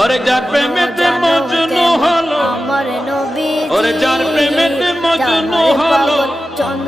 ওরে যার প্রেমেতে মজনু হলো। আমার নবী ওরে যার প্রেমেতে মজনু হলো।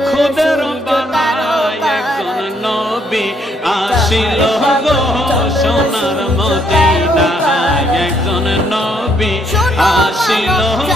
খুদের বানায় একজন নবী আসিল গো সোনার মদিনায় একজন নবী আসিল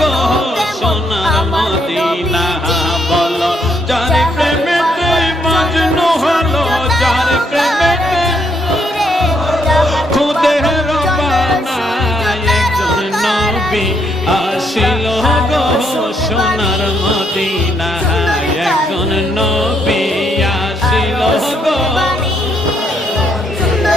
গো আসিল গো সোনার মদিনা এখন নবী